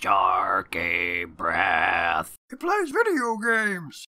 SharkyBreath. He plays video games.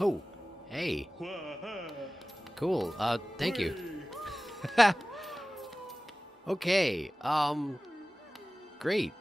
Oh, hey. Cool. Uh, thank you. okay. Um, great.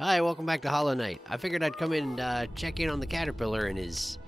Hi, welcome back to Hollow Knight. I figured I'd come in and uh, check in on the caterpillar and his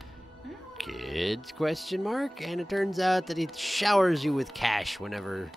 kids question mark, and it turns out that he showers you with cash whenever,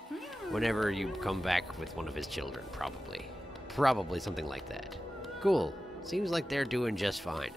whenever you come back with one of his children. Probably, probably something like that. Cool. Seems like they're doing just fine.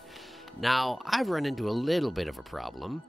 Now, I've run into a little bit of a problem.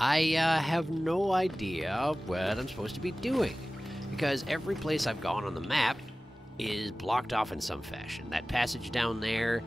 I uh, have no idea what I'm supposed to be doing because every place I've gone on the map is blocked off in some fashion. That passage down there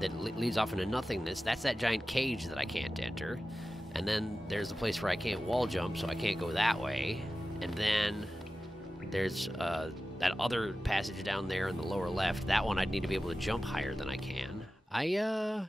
that le- leads off into nothingness, that's that giant cage that I can't enter. And then there's the place where I can't wall jump, so I can't go that way. And then there's uh, that other passage down there in the lower left. That one I'd need to be able to jump higher than I can. I, uh,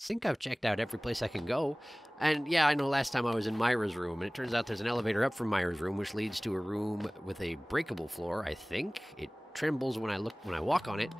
think I've checked out every place I can go. And yeah, I know last time I was in Myra's room, and it turns out there's an elevator up from Myra's room, which leads to a room with a breakable floor. I think it trembles when I look when I walk on it,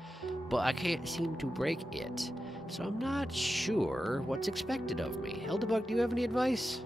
but I can't seem to break it. So I'm not sure what's expected of me. Elderbug, do you have any advice?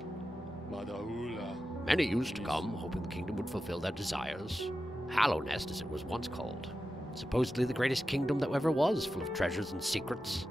Many used to come, hoping the kingdom would fulfill their desires. Hallownest, as it was once called. Supposedly the greatest kingdom that ever was, full of treasures and secrets.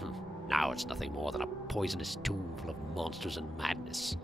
Hmm. Now it's nothing more than a poisonous tomb full of monsters and madness.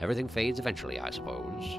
Everything fades eventually, I suppose.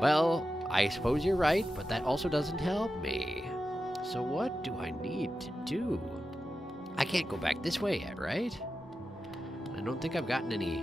Well, I suppose you're right, but that also doesn't help me. So what do I need to do? I can't go back this way yet, right? I don't think I've gotten any...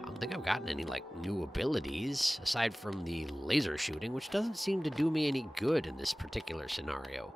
I don't think I've gotten any, like, new abilities, aside from the laser shooting, which doesn't seem to do me any good in this particular scenario.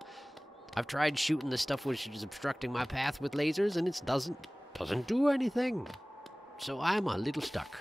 I've tried shooting the stuff which is obstructing my path with lasers, and it doesn't doesn't do anything. So I'm a little stuck.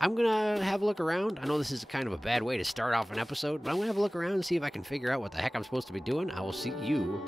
I'm gonna have a look around. I know this is kind of a bad way to start off an episode, but I'm gonna have a look around and see if I can figure out what the heck I'm supposed to be doing. I will see you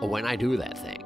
when I do that thing.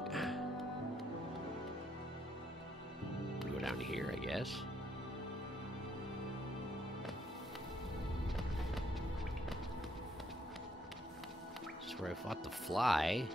Fought the fly.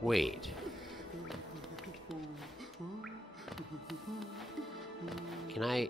Wait. Can I...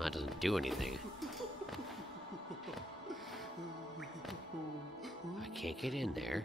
That doesn't do anything. I can't get in there.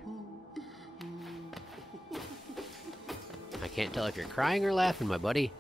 I can't tell if you're crying or laughing, my buddy.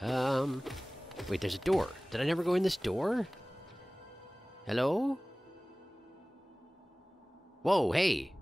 Um... Wait, there's a door. Did I never go in this door? Hello? Whoa, hey!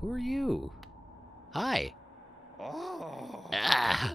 Who are you? Hi. Oh. Ah!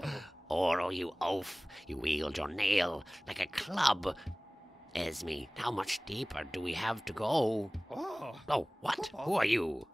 Oro, you oaf! You wield your nail like a club. Esme, how much deeper do we have to go? Oh. Oh, what? Who are you?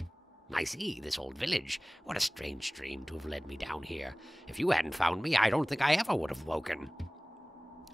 I see, this old village. What a strange dream to have led me down here. If you hadn't found me, I don't think I ever would have woken.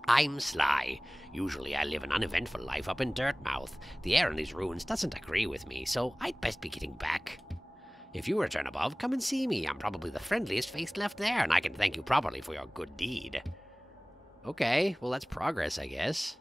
I'm Sly. Usually I live an uneventful life up in Dirtmouth. The air in these ruins doesn't agree with me, so I'd best be getting back. If you return above, come and see me. I'm probably the friendliest face left there, and I can thank you properly for your good deed. Okay, well that's progress, I guess.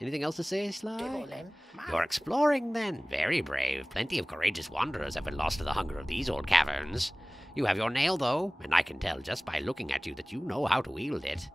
Anything else to say, Sly? You're exploring, then. Very brave. Plenty of courageous wanderers have been lost to the hunger of these old caverns. You have your nail, though, and I can tell just by looking at you that you know how to wield it.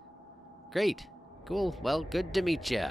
Great. Cool. Well, good to meet ya.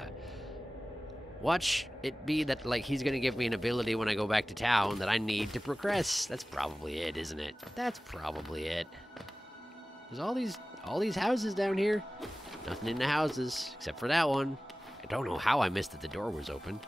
Watch it be that, like, he's gonna give me an ability when I go back to town that I need to progress. That's probably it, isn't it? That's probably it. There's all these, all these houses down here. Nothing in the houses, except for that one. I don't know how I missed that the door was open.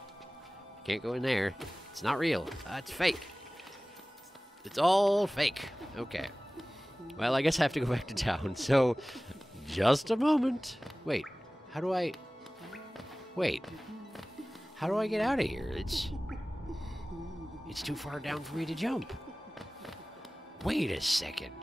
Can't go in there. It's not real. Uh, it's fake. It's all fake. Okay. Well, I guess I have to go back to town, so just a moment. Wait, how do I... Wait. How do I get out of here? It's... It's too far down for me to jump. Wait a second.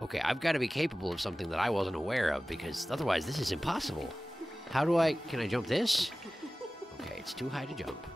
Okay, I've got to be capable of something that I wasn't aware of, because otherwise this is impossible. How do I... Can I jump this? Okay, it's too high to jump.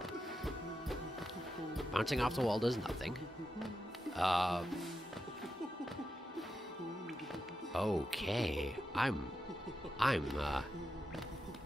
Bouncing off the wall does nothing. Uh, okay. I'm... I'm, uh...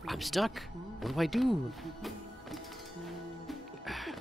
I'm stuck. What do I do?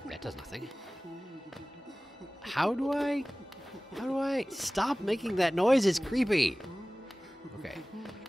That does nothing. How do I... How do I... Stop making that noise, it's creepy! Okay.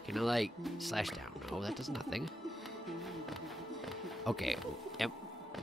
Can I, like, slash down? No, that does nothing. Okay. Am,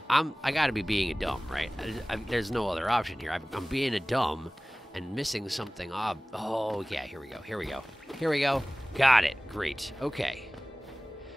I'm... I gotta be being a dumb, right? I, I, there's no other option here. I'm, I'm being a dumb and missing something ob... Oh, yeah, here we go. Here we go. Here we go. Got it. Great. Okay.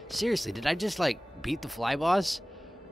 Seriously, did I just, like, beat the fly boss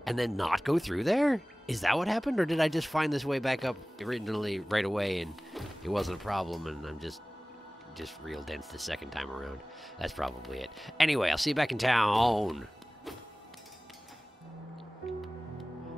and then not go through there? Is that what happened, or did I just find this way back up originally right away and it wasn't a problem and I'm just just real dense the second time around? That's probably it. Anyway, I'll see you back in town.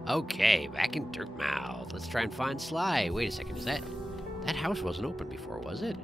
Okay, back in Dirtmouth. Let's try and find Sly. Wait a second, is that... That house wasn't open before, was it?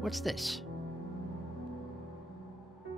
What's this?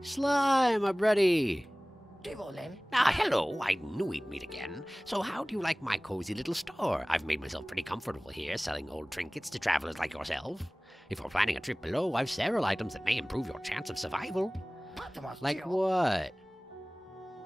Sly, my buddy! Ah, hello. I knew we'd meet again. So how do you like my cozy little store? I've made myself pretty comfortable here, selling old trinkets to travelers like yourself. If you're planning a trip below, I've several items that may improve your chance of survival. Like what?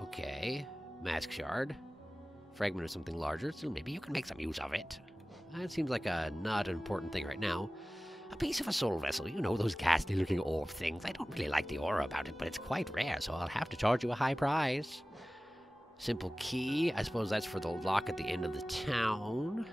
Okay. Mask shard. Fragment of something larger, so maybe you can make some use of it. That seems like a not an important thing right now. A piece of a soul vessel, you know, those ghastly looking orb things. I don't really like the aura about it, but it's quite rare, so I'll have to charge you a high price. Simple key. I suppose that's for the lock at the end of the town.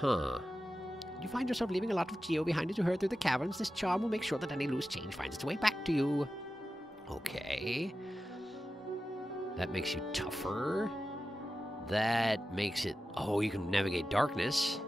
Huh. You find yourself leaving a lot of geo behind as you hurry through the caverns. This charm will make sure that any loose change finds its way back to you. Okay. That makes you tougher. That makes it... Oh, you can navigate darkness.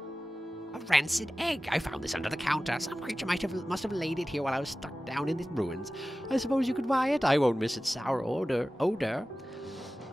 A rancid egg. I found this under the counter. Some creature might have must have laid it here while I was stuck down in the ruins. I suppose you could buy it. I won't miss its sour odor. Odor.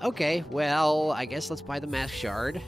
Okay, well, I guess let's buy the mask shard.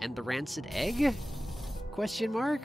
And the rancid egg? Question mark?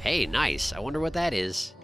Hey, nice. I wonder what that is.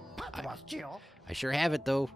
I sure have it, though.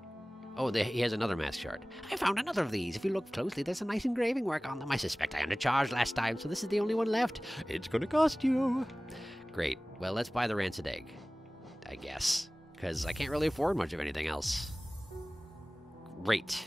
Oh, there, he has another mask shard. I found another of these. If you look closely, there's some nice engraving work on them. I suspect I undercharged last time, so this is the only one left. It's gonna cost you. Great. Well, let's buy the rancid egg. I guess. Because I can't really afford much of anything else. Great.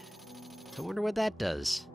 I wonder what that does.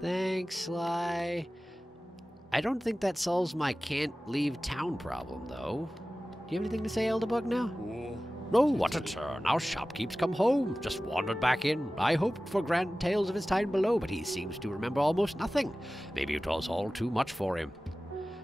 Thanks, Sly. I don't think that solves my can't leave town problem, though. Do you have anything to say, Elderbug, now? No, what a turn. Our shopkeep's come home. Just wandered back in. I hoped for grand tales of his time below, but he seems to remember almost nothing. Maybe it was all too much for him.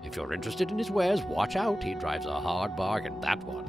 If you're interested in his wares, watch out. He drives a hard bargain, that one.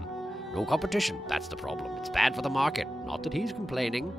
No competition, that's the problem. It's bad for the market. Not that he's complaining.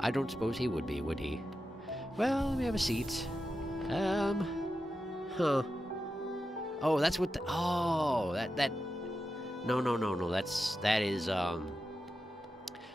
I don't suppose he would be, would he? Well, me have a seat. Um, huh. Oh, that's what the, oh, that, that, no, no, no, no. That's that is um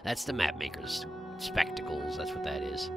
that's the map maker's spectacles. That's what that is.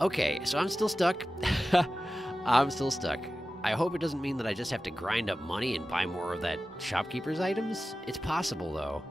Okay, so I'm still stuck. I'm still stuck. I hope it doesn't mean that I just have to grind up money and buy more of that shopkeeper's items. It's possible though.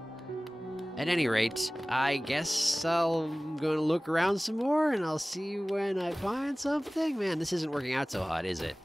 At any rate, I guess I'm going to look around some more and I'll see when I find something. Man, this isn't working out so hot, is it?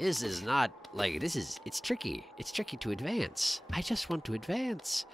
This is not like this is it's tricky. It's tricky to advance. I just want to advance.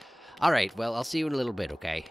All right, well, I'll see you in a little bit, okay?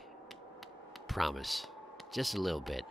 Promise. Just a little bit.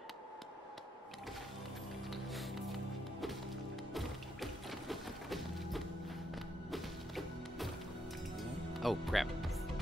Oh, crap.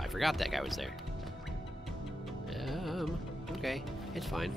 I forgot that guy was there. Um, okay. It's fine.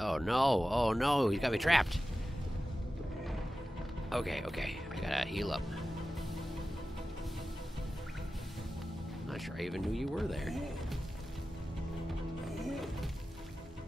Oh, no. Oh, no. He's got me trapped. Okay, okay. I gotta heal up. Not sure I even knew you were there.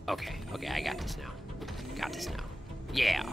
Okay, okay, I got this now. Got this now. Yeah.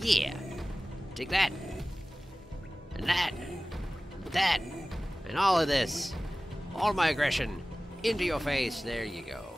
Yeah. Take that. And that. And That. And all of this. All my aggression. Into your face. There you go.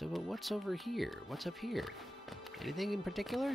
So, but what's over here? What's up here? Anything in particular?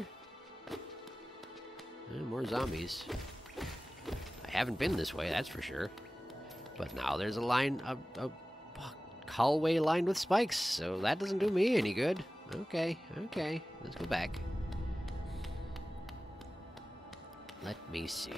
Eh, more zombies. I haven't been this way, that's for sure. But now there's a line, a, a hallway lined with spikes, so that doesn't do me any good. Okay, okay, let's go back. Let me see.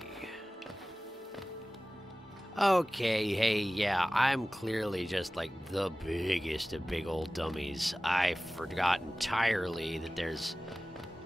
Okay, hey, yeah, I'm clearly just like the biggest of big old dummies. I forgot entirely that there's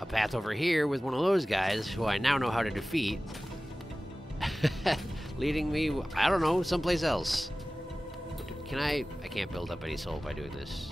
a path over here with one of those guys who I now know how to defeat. Leading me, I don't know, someplace else. Can I... I can't build up any soul by doing this.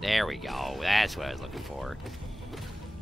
There we go. That's what I was looking for.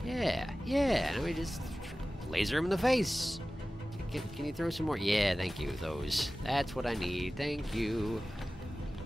Yeah, yeah. Let me just laser him in the face. Can, can you throw some more? Yeah, thank you. Those. That's what I need. Thank you.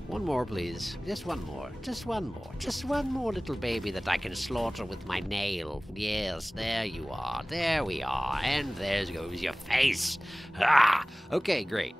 One more, please. Just one more. Just one more. Just one more little baby that I can slaughter with my nail. Yes, there you are. There we are. And there goes your face. Ah! Okay, great.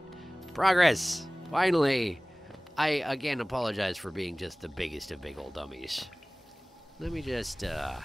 Progress. Finally. I, again, apologize for being just the biggest of big old dummies. Let me just, uh,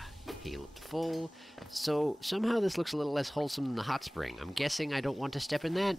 heal it full. So, somehow this looks a little less wholesome than the hot spring. I'm guessing I don't want to step in that?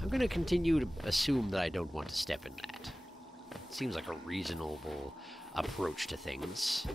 I'm going to continue to assume that I don't want to step in that. Seems like a reasonable approach to things.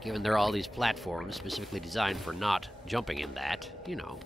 Given there are all these platforms specifically designed for not jumping in that, you know,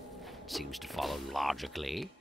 seems to follow logically.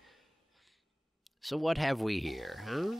So what have we here, huh?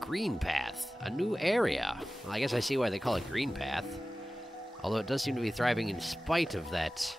Greenpath, a new area. Well, I guess I see why they call it Greenpath. Although it does seem to be thriving in spite of that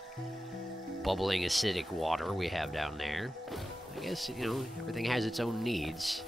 bubbling acidic water we have down there. I guess, you know, everything has its own needs.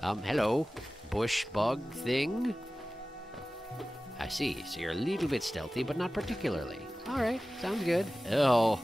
Um, hello, bush bug thing? I see, so you're a little bit stealthy, but not particularly. Alright, sounds good. Oh.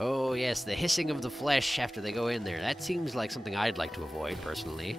Oh, yes, the hissing of the flesh after they go in there. That seems like something I'd like to avoid, personally.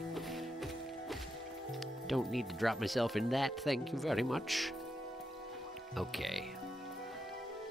Don't need to drop myself in that, thank you very much. Okay.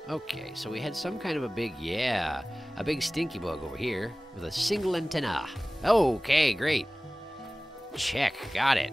Okay, so we had some kind of a big, yeah, a big stinky bug over here with a single antenna. Okay, great. Check, got it.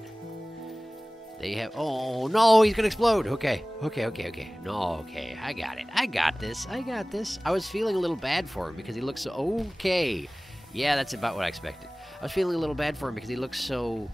They have, oh no, he's gonna explode. Okay, okay, okay, okay. No, okay, I got it. I got this, I got this. I was feeling a little bad for him because he looks so, okay. Yeah, that's about what I expected. I was feeling a little bad for him because he looks so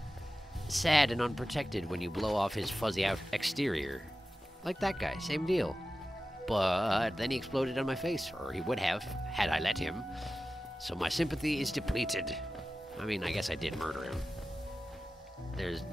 sad and unprotected when you blow off his fuzzy exterior. Like that guy, same deal. But then he exploded on my face, or he would have, had I let him. So my sympathy is depleted. I mean, I guess I did murder him. There's...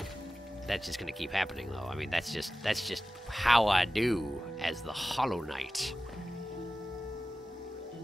That's just gonna keep happening, though. I mean, that's just that's just how I do as the Hollow Knight.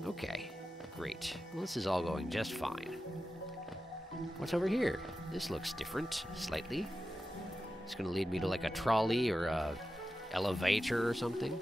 Okay, great. Well, this is all going just fine. What's over here? This looks different, slightly. It's gonna lead me to like a trolley or a elevator or something.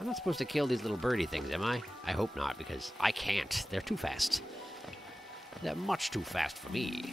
I'm not supposed to kill these little birdie things, am I? I hope not, because I can't. They're too fast. They're much too fast for me.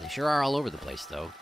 They sure are all over the place, though.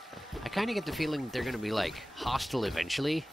I kind of get the feeling they're going to be, like, hostile eventually.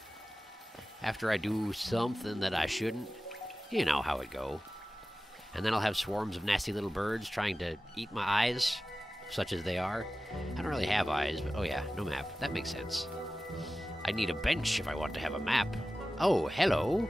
After I do something that I shouldn't. You know how it go. And then I'll have swarms of nasty little birds trying to eat my eyes, such as they are. I don't really have eyes, but oh yeah, no map. That makes sense. I need a bench if I want to have a map. Oh, hello.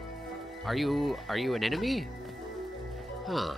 Are you are you an enemy? Huh.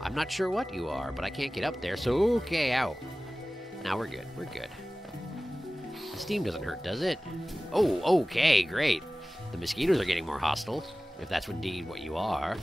I'm not sure what you are, but I can't get up there, so okay, ow. Now we're good, we're good. The steam doesn't hurt, does it? Oh, okay, great. The mosquitoes are getting more hostile, if that's indeed what you are.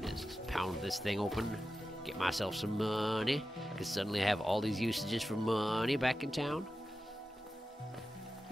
Just pound this thing open, get myself some money, because suddenly I have all these usages for money back in town.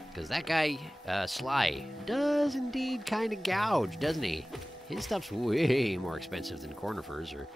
Because that guy, uh, Sly, does indeed kind of gouge, doesn't he? His stuff's way more expensive than Cornifer's, or...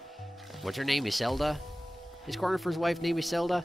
What's her name, Iselda? Is Cornifer's wife name Iselda?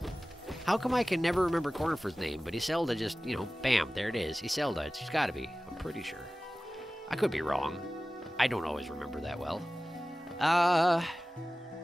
How come I can never remember Cornifer's name, but Iselda just, you know, bam, there it is. Iselda, she's gotta be. I'm pretty sure. I could be wrong. I don't always remember that well. Uh,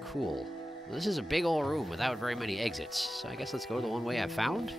cool. This is a big old room without very many exits, so I guess let's go the one way I found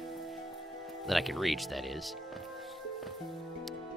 that I can reach, that is.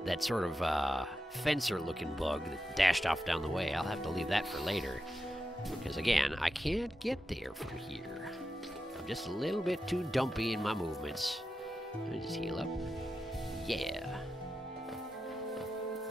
That sort of uh, fencer-looking bug that dashed off down the way. I'll have to leave that for later. Because, again, I can't get there from here. I'm just a little bit too dumpy in my movements. Let me just heal up. Yeah.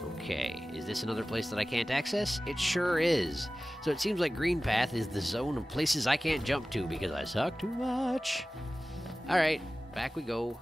Okay, is this another place that I can't access? It sure is. So it seems like Greenpath is the zone of places I can't jump to because I suck too much. Alright, back we go.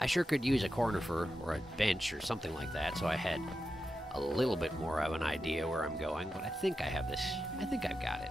I sure could use a cornifer or a bench or something like that so I had a little bit more of an idea where I'm going, but I think I have this. I think I've got it.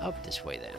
Up this way then.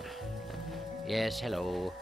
Yes, hello.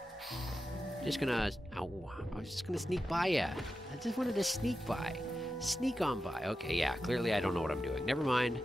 Just gonna. Oh, I was just gonna sneak by ya. I just wanted to sneak by. Sneak on by. Okay, yeah, clearly I don't know what I'm doing. Never mind.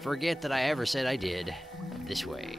Forget that I ever said I did. This way.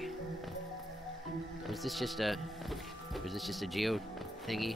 Was this just a. Was this just a geo thingy?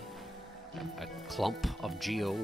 A clump of geo?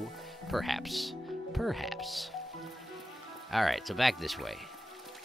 Perhaps. Perhaps. Alright, so back this way.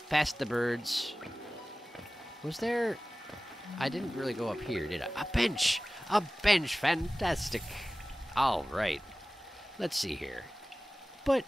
Past the birds. Was there... I didn't really go up here, did I? A bench! A bench! Fantastic! Alright. Let's see here. But...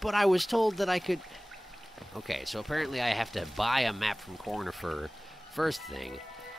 But I was told that I could... Okay, so apparently I have to buy a map from Cornifer first thing,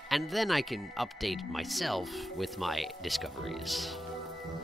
and then I can update myself with my discoveries.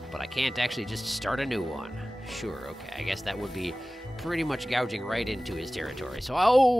But I can't actually just start a new one. Sure, okay, I guess that would be pretty much gouging right into his territory. So,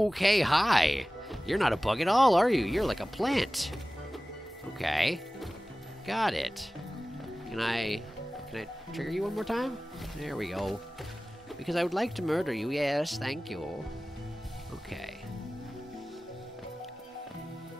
okay, hi! You're not a bug at all, are you? You're like a plant. Okay. Got it. Can I... Can I trigger you one more time? There we go. Because I would like to murder you, yes, thank you. Okay.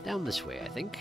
Down this way, I think.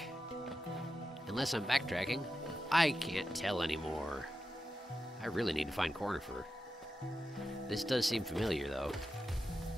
Unless I'm backtracking. I can't tell anymore. I really need to find Cornifer. This does seem familiar, though.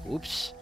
Oops.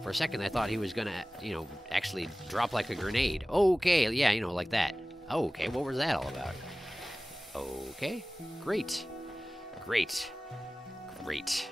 For a second, I thought he was gonna, you know, actually drop like a grenade. Okay, yeah, you know, like that. Okay, what was that all about? Okay, great. Great. Great.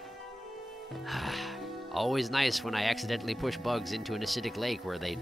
Always nice when I accidentally push bugs into an acidic lake where they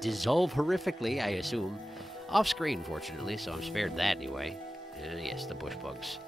dissolve horrifically, I assume. Off screen, fortunately, so I'm spared that anyway. Uh, yes, the bush bugs.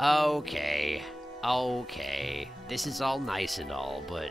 Okay. Okay. This is all nice and all, but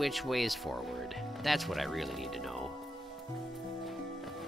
which way is forward? That's what I really need to know.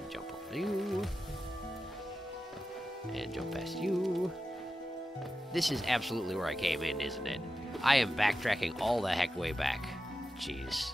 Jump over you. And jump past you. This is absolutely where I came in, isn't it? I am backtracking all the heck way back. Jeez.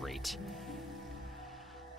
Great.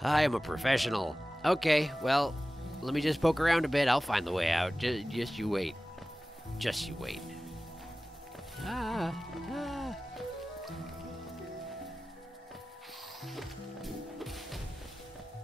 I am a professional. Okay, well, let me just poke around a bit. I'll find the way out. Just, just you wait. Just you wait.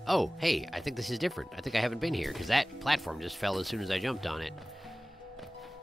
Oh, hey, I think this is different. I think I haven't been here, because that platform just fell as soon as I jumped on it.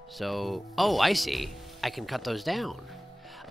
So, oh, I see. I can cut those down.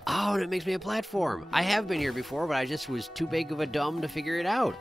Oh, and it makes me a platform. I have been here before, but I just was too big of a dumb to figure it out.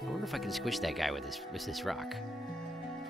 I wonder if I can squish that guy with this with this rock.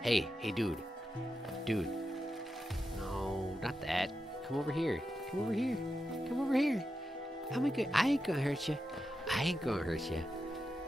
Hey, hey, dude. Dude. No, not that. Come over here. Come over here. Come over here. I'm good. I ain't gonna hurt you. I ain't gonna hurt you.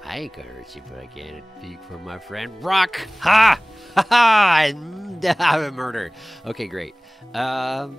I ain't gonna hurt you, but I can't speak for my friend Rock. Ha! Ha ha! I'm a murder. Okay, great. Um,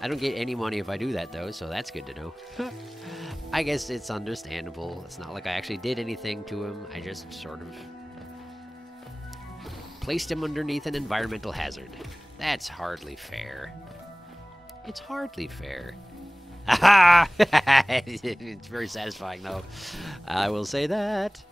I don't get any money if I do that though, so that's good to know. I guess it's understandable. It's not like I actually did anything to him. I just sort of placed him underneath an environmental hazard. That's hardly fair. It's hardly fair. It's very satisfying, though. I will say that.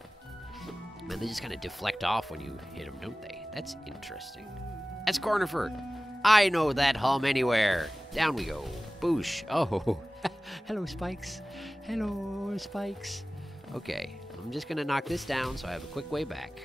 Man, they just kind of deflect off when you hit them, don't they? That's interesting. That's Cornifer. I know that hum anywhere. Down we go. Boosh. Oh. Hello, Spikes. Hello, Spikes. Okay, I'm just gonna knock this down so I have a quick way back.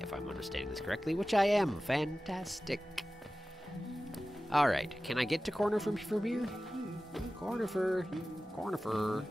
If I'm understanding this correctly, which I am. Fantastic. Alright, can I get to Cornifer, from here? Cornifer. Cornifer.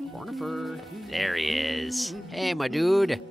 Cornifer. There he is. Hey, my dude.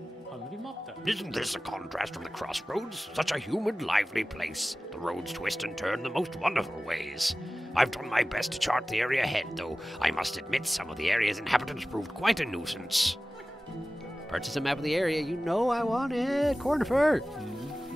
Isn't this a contrast from the crossroads? Such a humid, lively place. The roads twist and turn the most wonderful ways. I've done my best to chart the area ahead, though I must admit some of the area's inhabitants proved quite a nuisance. Purchase a map of the area. You know I want it. Cornifer.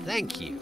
Thank you.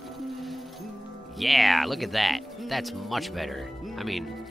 Yeah, look at that. That's much better. I mean,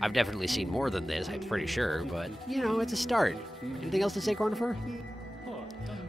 I've definitely seen more than this, I'm pretty sure, but, you know, it's a start. Anything else to say, Cornifer?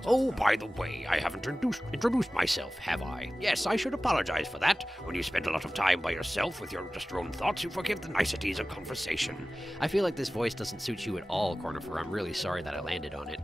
Oh, by the way, I haven't introduced, introduced myself, have I? Yes, I should apologize for that. When you spend a lot of time by yourself with your just your own thoughts, you forget the niceties of conversation. I feel like this voice doesn't suit you at all, Cornifer. I'm really sorry that I landed on it.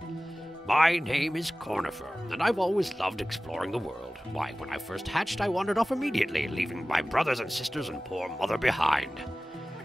My name is Cornifer, and I've always loved exploring the world. Why, when I first hatched, I wandered off immediately, leaving my brothers and sisters and poor mother behind.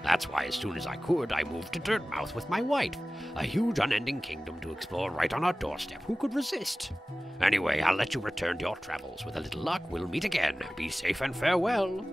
That's why, as soon as I could, I moved to Dirtmouth with my wife, a huge unending kingdom to explore right on our doorstep. Who could resist? Anyway, I'll let you return to your travels. With a little luck, we'll meet again. Be safe and farewell.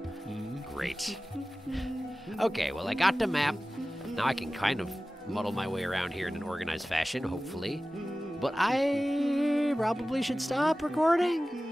Great. Okay, well, I got the map. Now I can kind of muddle my way around here in an organized fashion, hopefully. But I probably should stop recording.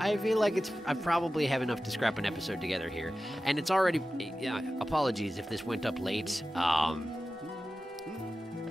I feel like it's I probably have enough to scrap an episode together here, and it's already. Yeah, apologies if this went up late. Um,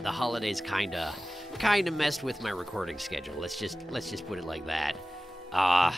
the holidays kinda kinda messed with my recording schedule. Let's just let's just put it like that. Uh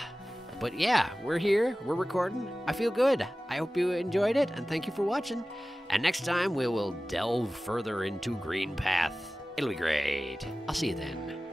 but yeah, we're here, we're recording. I feel good. I hope you enjoyed it, and thank you for watching. And next time we will delve further into Greenpath. It'll be great. I'll see you then.